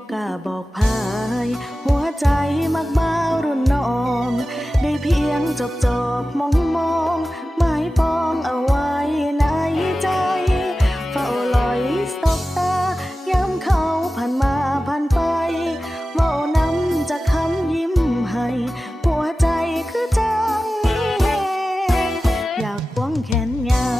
กกล้าบอกพาย หัวใจมักบ้ารุ่นน้อง ได้เพียงจบจบมองมอง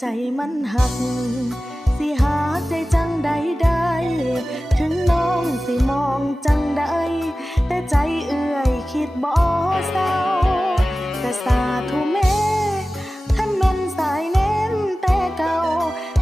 ใจมันหัก สิหาใจจังใดได้ ถึงน้องสิมองจังใด แต่ใจเอื่อยคิดบ่เศร้ากะสาธุแม่ท่านแม่นสายเน้นแต่เก่า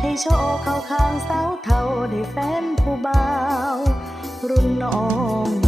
ให้โชคเข้าข้างสาวเท่าได้แฟนผู้บ่าว รุ่นน้อง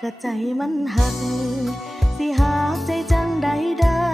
ากะใจมันหัก สิหาใจจังใดได้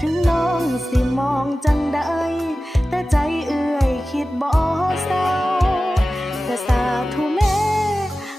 ถึงน้องสิมองจังใด แต่ใจเอื่อยคิดบ่เศร้ากะสาธุแม่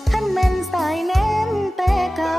ท่านแม่นสายแน่นแต่เก่า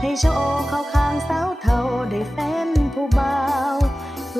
ให้โชคเข้าข้างสาวเท่าได้แฟนผู้บ่าว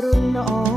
รุ่นน้อง